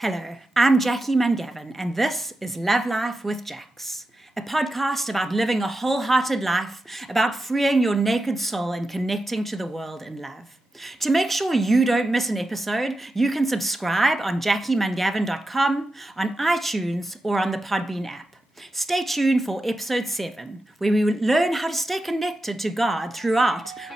Hello, I'm Jackie Mangavin, and this is Love Life with Jax, a podcast about living a wholehearted life, about freeing your naked soul and connecting to the world in love. To make sure you don't miss an episode, you can subscribe on jackiemangavin.com, on iTunes, or on the Podbean app. Stay tuned for episode 7, where we will learn how to stay connected to God throughout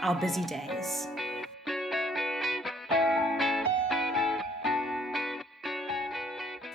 our busy days.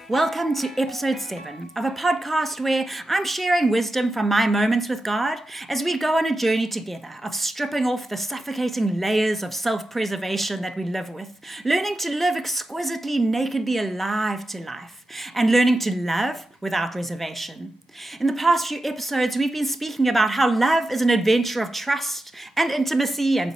Welcome to episode 7 of a podcast where I'm sharing wisdom from my moments with God as we go on a journey together of stripping off the suffocating layers of self preservation that we live with, learning to live exquisitely nakedly alive to life, and learning to love without reservation. In the past few episodes, we've been speaking about how love is an adventure of trust and intimacy and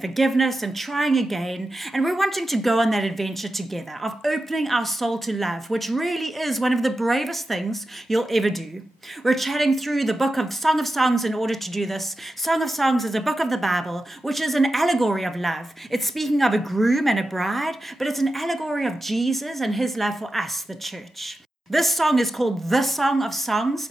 forgiveness and trying again. And we're wanting to go on that adventure together of opening our soul to love, which really is one of the bravest things you'll ever do. We're chatting through the book of Song of Songs in order to do this. Song of Songs is a book of the Bible, which is an allegory of love. It's speaking of a groom and a bride, but it's an allegory of Jesus and his love for us, the church. This song is called The Song of Songs,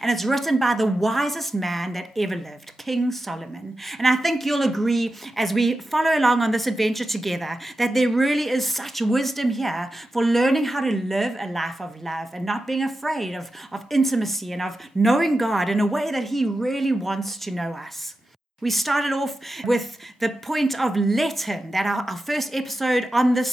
and it's written by the wisest man that ever lived, King Solomon. And I think you'll agree as we follow along on this adventure together that there really is such wisdom here for learning how to live a life of love and not being afraid of, of intimacy and of knowing God in a way that He really wants to know us. We started off with the point of let Him, that our, our, first episode on this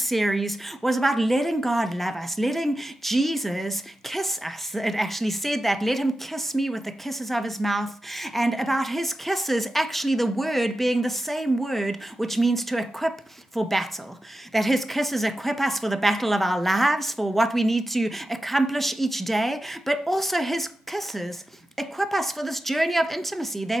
series was about letting God love us, letting Jesus kiss us. It actually said that, let Him kiss me with the kisses of His mouth, and about His kisses, actually the word being the same word which means to equip for battle. That His kisses equip us for the battle of our lives, for what we need to accomplish each day, but also His kisses equip us for this journey of intimacy. They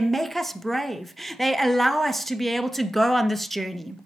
make us brave. They allow us to be able to go on this journey.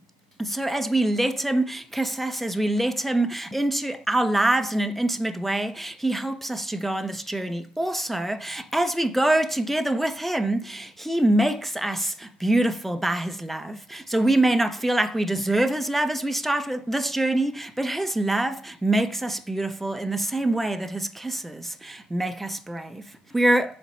And so, as we let Him kiss us, as we let Him into our lives in an intimate way, He helps us to go on this journey. Also, as we go together with Him, He makes us beautiful by His love. So, we may not feel like we deserve His love as we start with this journey, but His love makes us beautiful in the same way that His kisses make us brave. We're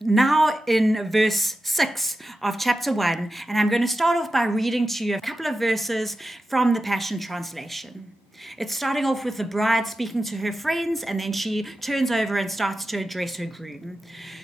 now in verse 6 of chapter 1, and I'm going to start off by reading to you a couple of verses from the Passion Translation. It's starting off with the bride speaking to her friends, and then she turns over and starts to address her groom.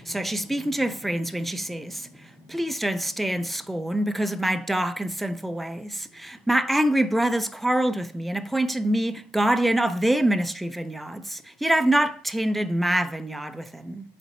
So she's speaking to her friends when she says, Please don't stare in scorn because of my dark and sinful ways. My angry brothers quarreled with me and appointed me guardian of their ministry vineyards, yet I've not tended my vineyard within.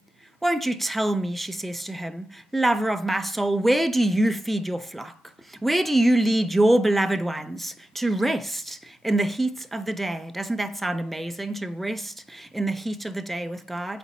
Won't you tell me, she says to him, lover of my soul, where do you feed your flock? Where do you lead your beloved ones to rest in the heat of the day? Doesn't that sound amazing to rest in the heat of the day with God?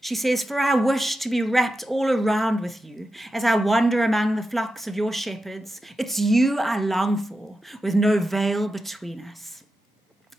She says, For I wish to be wrapped all around with you as I wander among the flocks of your shepherds. It's you I long for, with no veil between us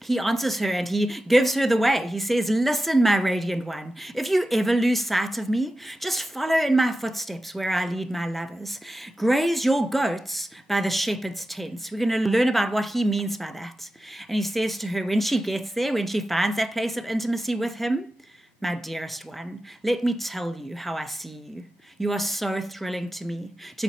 he answers her and he gives her the way. He says, Listen, my radiant one, if you ever lose sight of me, just follow in my footsteps where I lead my lovers. Graze your goats by the shepherd's tents. We're going to learn about what he means by that. And he says to her, when she gets there, when she finds that place of intimacy with him, my dearest one, let me tell you how I see you. You are so thrilling to me. To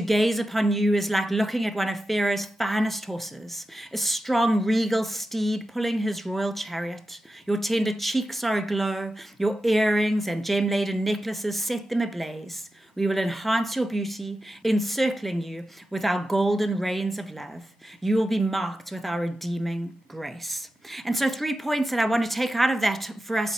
gaze upon you is like looking at one of Pharaoh's finest horses, a strong, regal steed pulling his royal chariot. Your tender cheeks are aglow, your earrings and gem laden necklaces set them ablaze. We will enhance your beauty, encircling you with our golden reins of love. You will be marked with our redeeming grace. And so, three points that I want to take out of that for us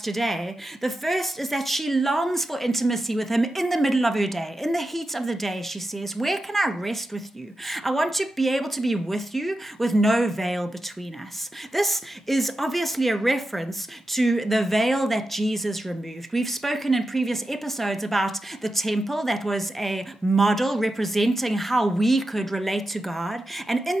today. The first is that she longs for intimacy with him in the middle of her day, in the heat of the day. She says, Where can I rest with you? I want to be able to be with you with no veil between us. This is obviously a reference to the veil that Jesus removed. We've spoken in previous episodes about the temple that was a model representing how we could relate to God. And in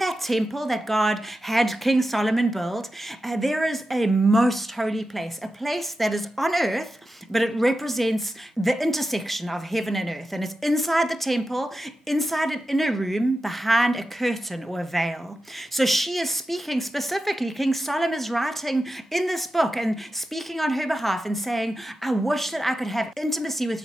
that temple that God had King Solomon build, uh, there is a most holy place, a place that is on earth, but it represents the intersection of heaven and earth. And it's inside the temple, inside an inner room, behind a curtain or a veil. So she is speaking specifically, King Solomon is writing in this book and speaking on her behalf and saying, I wish that I could have intimacy with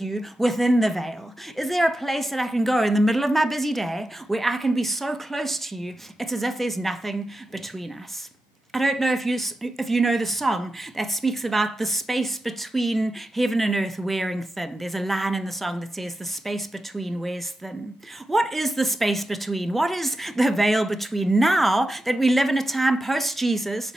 you within the veil. Is there a place that I can go in the middle of my busy day where I can be so close to you? It's as if there's nothing between us. I don't know if you if you know the song that speaks about the space between heaven and earth wearing thin. There's a line in the song that says the space between wears thin. What is the space between? What is the veil between? Now that we live in a time post Jesus,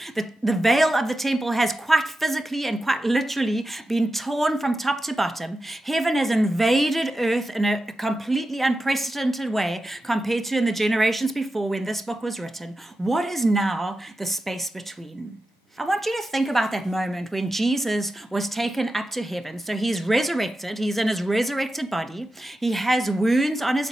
that the veil of the temple has quite physically and quite literally been torn from top to bottom. Heaven has invaded earth in a completely unprecedented way compared to in the generations before when this book was written. What is now the space between. I want you to think about that moment when Jesus was taken up to heaven. So he's resurrected, he's in his resurrected body. He has wounds on his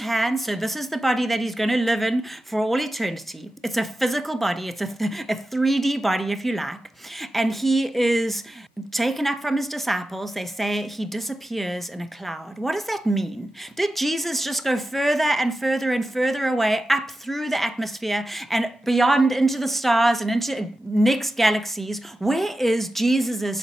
hands. So this is the body that he's going to live in for all eternity. It's a physical body, it's a, th- a 3D body, if you like. And he is taken up from his disciples, they say he disappears in a cloud. What does that mean? Did Jesus just go further and further and further away up through the atmosphere and beyond into the stars and into next galaxies? Where is Jesus's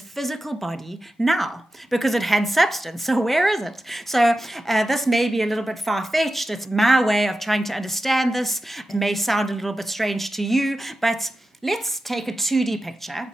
physical body now? Because it had substance. So where is it? So uh, this may be a little bit far fetched. It's my way of trying to understand this. It may sound a little bit strange to you, but let's take a 2D picture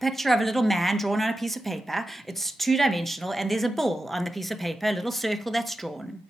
picture of a little man drawn on a piece of paper. It's two dimensional, and there's a ball on the piece of paper, a little circle that's drawn.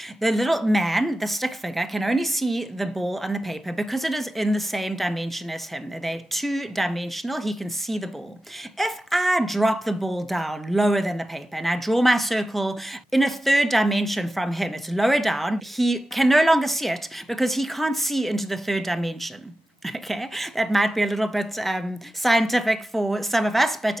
The little man, the stick figure, can only see the ball on the paper because it is in the same dimension as him. They're two dimensional, he can see the ball. If I drop the ball down lower than the paper and I draw my circle in a third dimension from him, it's lower down, he can no longer see it because he can't see into the third dimension. Okay, that might be a little bit um, scientific for some of us, but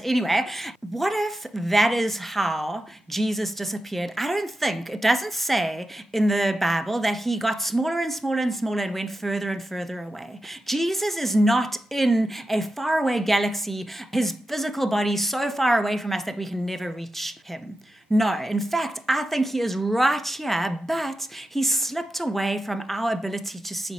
anyway, what if that is how Jesus disappeared? I don't think it doesn't say in the Bible that he got smaller and smaller and smaller and went further and further away. Jesus is not in a faraway galaxy, his physical body so far away from us that we can never reach him. No, in fact, I think he is right here, but he slipped away from our ability to see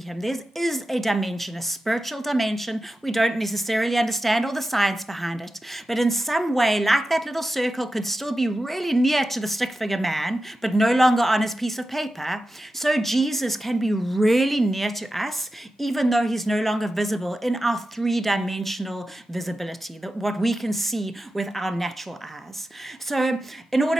him. There is a dimension, a spiritual dimension. We don't necessarily understand all the science behind it, but in some way, like that little circle could still be really near to the stick figure man, but no longer on his piece of paper. So Jesus can be really near to us, even though he's no longer visible in our three dimensional visibility, that what we can see with our natural eyes. So, in order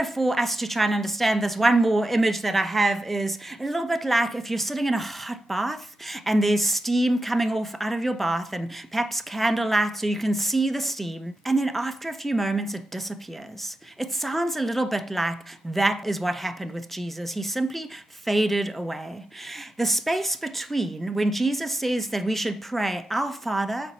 order for us to try and understand this, one more image that I have is a little bit like if you're sitting in a hot bath and there's steam coming off out of your bath and perhaps candlelight so you can see the steam. And then after a few moments, it disappears. It sounds a little bit like that is what happened with Jesus. He simply faded away. The space between when Jesus says that we should pray, Our Father,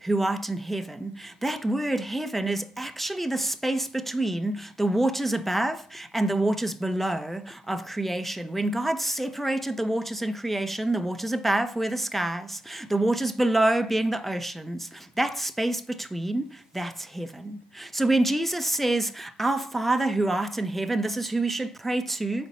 who art in heaven. That word heaven is actually the space between the waters above and the waters below of creation. When God separated the waters in creation, the waters above were the skies, the waters below being the oceans, that space between, that's heaven. So when Jesus says, Our Father who art in heaven, this is who we should pray to.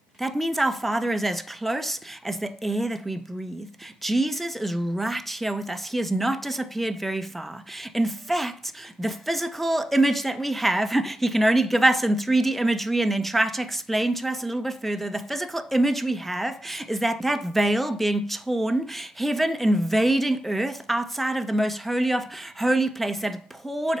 That means our Father is as close as the air that we breathe. Jesus is right here with us. He has not disappeared very far. In fact, the physical image that we have, He can only give us in 3D imagery and then try to explain to us a little bit further. The physical image we have is that that veil being torn, heaven invading earth outside of the most holy of holy place that poured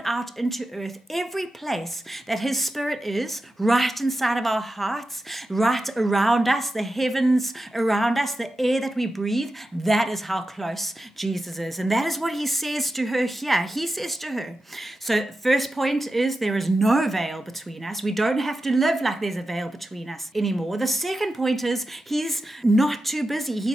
out into earth. Every place that His Spirit is, right inside of our hearts, right around around us, the heavens around us, the air that we breathe, that is how close Jesus is. And that is what he says to her here. He says to her. So, first point is there is no veil between us. We don't have to live like there's a veil between us anymore. The second point is he's not too busy. He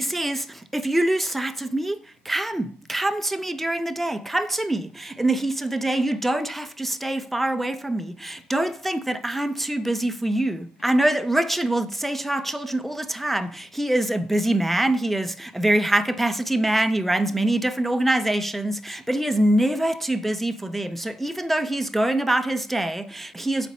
says, if you lose sight of me, Come, come to me during the day. Come to me in the heat of the day. You don't have to stay far away from me. Don't think that I'm too busy for you. I know that Richard will say to our children all the time, he is a busy man. He is a very high capacity man. He runs many different organizations, but he is never too busy for them. So even though he's going about his day, he is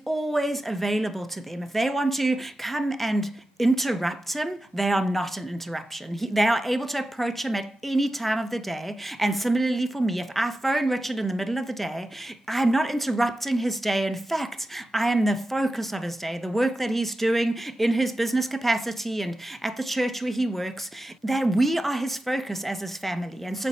always available to them. If they want to come and interrupt him, they are not an interruption. He, they are able to approach him at any time of the day. And similarly for me, if I phone Richard in the middle of the day, I am not interrupting his day. In fact, I am the focus of his day. The work that he's doing in his business capacity and at the church where he works, that we are his focus as his family. And so,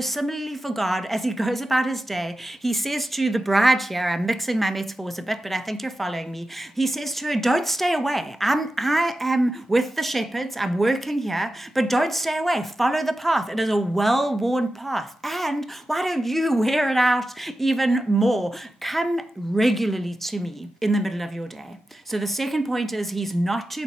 similarly for God, as he goes about his day, he says to the bride here, I'm mixing my metaphors a bit, but I think you're following me. He says to her, Don't stay away. I'm, I am with the shepherds. I'm working here, but don't stay away. Follow the path. It is a well worn path. And why don't you wear it out even more? Come regularly to me in the middle of your day. So the second point is he's not too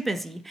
busy.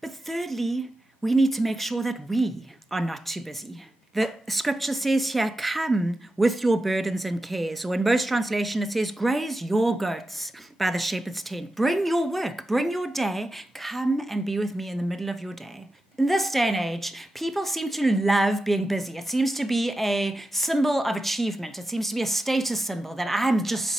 But thirdly, we need to make sure that we are not too busy. The scripture says here, Come with your burdens and cares. Or in most translation, it says, Graze your goats by the shepherd's tent. Bring your work, bring your day. Come and be with me in the middle of your day in this day and age, people seem to love being busy. It seems to be a symbol of achievement. It seems to be a status symbol that I'm just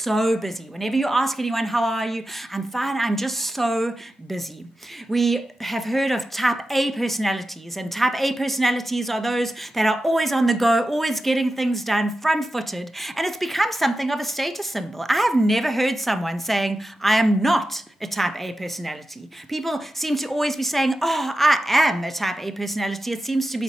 so busy. Whenever you ask anyone, How are you? I'm fine. I'm just so busy. We have heard of type A personalities, and type A personalities are those that are always on the go, always getting things done, front footed, and it's become something of a status symbol. I have never heard someone saying, I am not a type A personality. People seem to always be saying, Oh, I am type A personality. It seems to be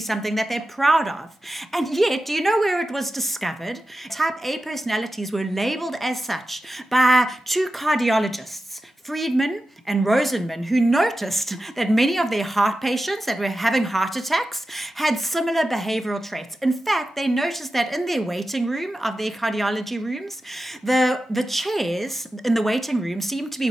something that they're proud of. And yet, do you know where it was discovered? Type A personalities were labeled as such by two cardiologists, Friedman and Rosenman, who noticed that many of their heart patients that were having heart attacks had similar behavioral traits. In fact, they noticed that in their waiting room of their cardiology rooms, the, the chairs in the waiting room seemed to be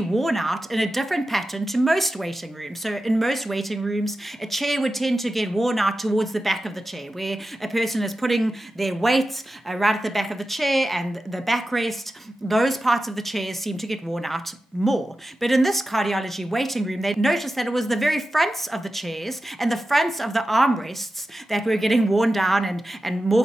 worn out in a different pattern to most waiting rooms. So, in most waiting rooms, a chair would tend to get worn out towards the back of the chair, where a person is putting their weight uh, right at the back of the chair and the backrest. Those parts of the chairs seem to get worn out more. But in this cardiology, cardiology waiting room, they noticed that it was the very fronts of the chairs and the fronts of the armrests that were getting worn down and, and more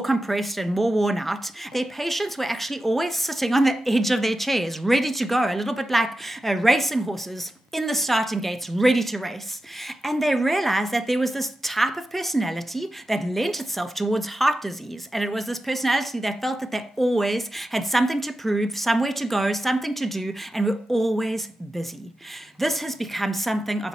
compressed and more worn out. Their patients were actually always sitting on the edge of their chairs, ready to go, a little bit like uh, racing horses in the starting gates, ready to race. And they realized that there was this type of personality that lent itself towards heart disease. And it was this personality that felt that they always had something to prove, somewhere to go, something to do, and were always busy. This has become something of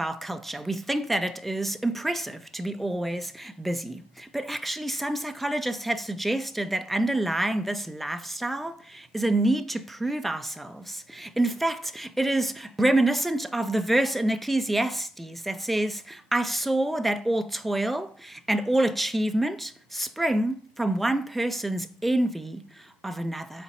our culture. We think that it is impressive to be always busy. But actually, some psychologists have suggested that underlying this lifestyle is a need to prove ourselves. In fact, it is reminiscent of the verse in Ecclesiastes that says, I saw that all toil and all achievement spring from one person's envy of another.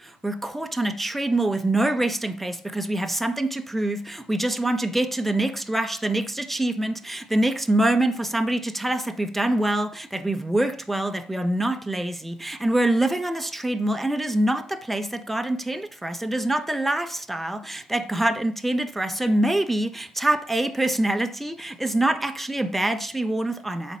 We're caught on a treadmill with no resting place because we have something to prove. We just want to get to the next rush, the next achievement, the next moment for somebody to tell us that we've done well, that we've worked well, that we are not lazy. And we're living on this treadmill, and it is not the place that God intended for us. It is not the lifestyle that God intended for us. So maybe type A personality is not actually a badge to be worn with honor,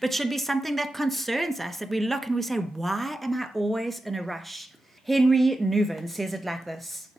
but should be something that concerns us, that we look and we say, Why am I always in a rush? Henry Nouwen says it like this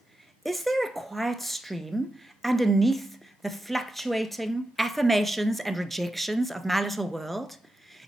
Is there a quiet stream underneath the fluctuating affirmations and rejections of my little world?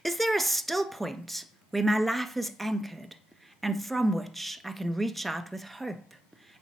Is there a still point where my life is anchored and from which I can reach out with hope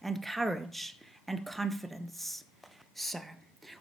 and courage and confidence? So,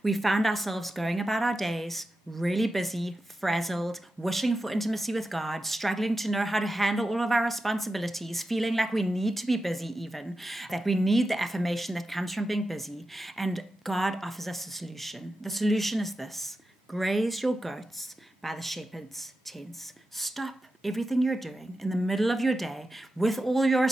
we found ourselves going about our days really busy, frazzled, wishing for intimacy with God, struggling to know how to handle all of our responsibilities, feeling like we need to be busy, even, that we need the affirmation that comes from being busy. And God offers us a solution. The solution is this graze your goats by the shepherd's tents. Stop everything you're doing in the middle of your day with all your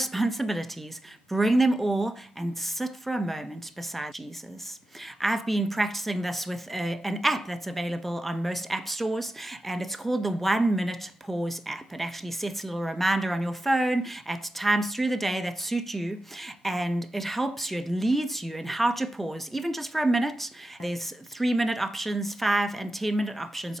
responsibilities, bring them all and sit for a moment beside Jesus. I've been practicing this with a, an app that's available on most app stores, and it's called the One Minute Pause app. It actually sets a little reminder on your phone at times through the day that suit you, and it helps you, it leads you in how to pause, even just for a minute. There's three minute options, five and 10 minute options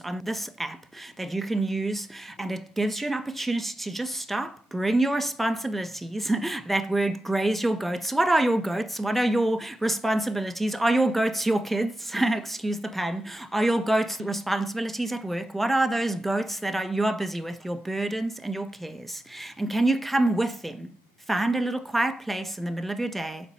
on this app that you can use, and it gives you an opportunity to just stop, bring your responsibilities. that word graze your goats. What are your goats? What are your responsibilities? Are your goats your kids? Excuse the pun. Are your goats responsibilities at work? What are those goats that are you are busy with, your burdens and your cares? And can you come with them? Find a little quiet place in the middle of your day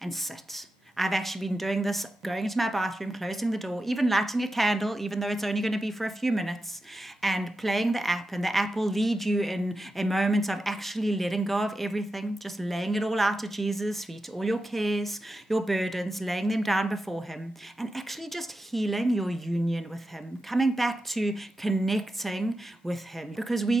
and sit I've actually been doing this, going into my bathroom, closing the door, even lighting a candle, even though it's only going to be for a few minutes, and playing the app. And the app will lead you in a moment of actually letting go of everything, just laying it all out at Jesus' feet, all your cares, your burdens, laying them down before Him, and actually just healing your union with Him, coming back to connecting with Him, because we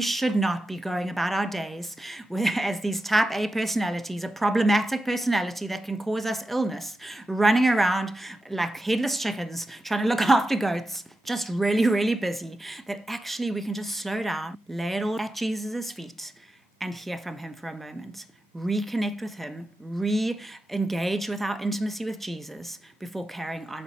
should not be going about our days with, as these type A personalities, a problematic personality that can cause us illness running around like headless chickens, trying to look after goats, just really, really busy, that actually we can just slow down, lay it all at Jesus' feet, and hear from Him for a moment. Reconnect with Him, re engage with our intimacy with Jesus before carrying on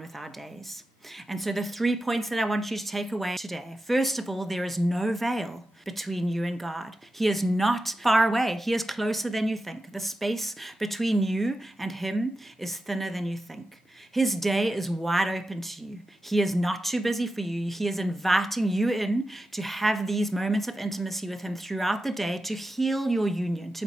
with our days. And so, the three points that I want you to take away today first of all, there is no veil between you and God. He is not far away, He is closer than you think. The space between you and Him is thinner than you think. His day is wide open to you. He is not too busy for you. He is inviting you in to have these moments of intimacy with Him throughout the day to heal your union, to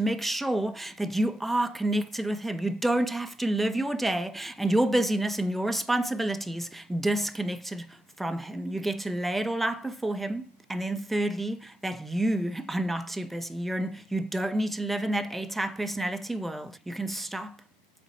make sure that you are connected with Him. You don't have to live your day and your busyness and your responsibilities disconnected from Him. You get to lay it all out before Him. And then thirdly, that you are not too busy. You're, you don't need to live in that A type personality world. You can stop,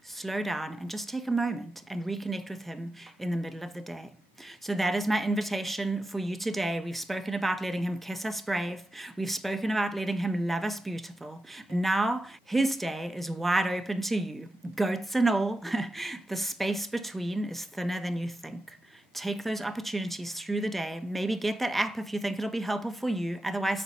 slow down, and just take a moment and reconnect with Him in the middle of the day. So that is my invitation for you today. We've spoken about letting Him kiss us brave. We've spoken about letting Him love us beautiful. Now His day is wide open to you, goats and all. the space between is thinner than you think take those opportunities through the day. Maybe get that app if you think it'll be helpful for you. Otherwise,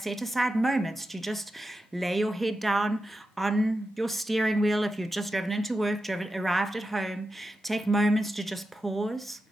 set aside moments to just lay your head down on your steering wheel if you've just driven into work, driven arrived at home. Take moments to just pause.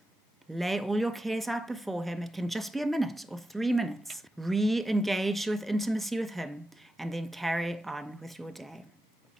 Lay all your cares out before Him. It can just be a minute or three minutes. Re engage with intimacy with Him and then carry on with your day.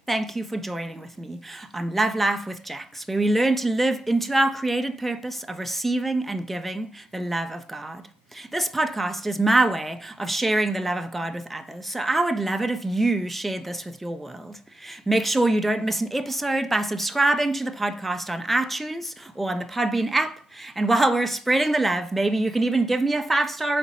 Thank you for joining with me on Love Life with Jax, where we learn to live into our created purpose of receiving and giving the love of God. This podcast is my way of sharing the love of God with others, so I would love it if you shared this with your world. Make sure you don't miss an episode by subscribing to the podcast on iTunes or on the Podbean app. And while we're spreading the love, maybe you can even give me a five star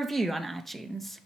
review on iTunes.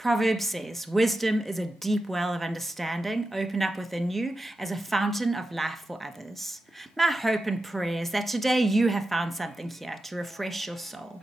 Proverbs says, Wisdom is a deep well of understanding opened up within you as a fountain of life for others. My hope and prayer is that today you have found something here to refresh your soul.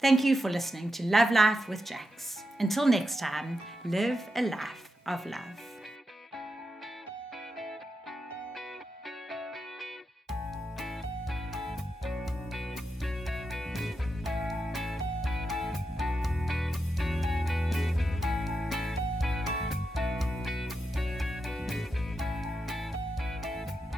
Thank you for listening to Love Life with Jax. Until next time, live a life of love.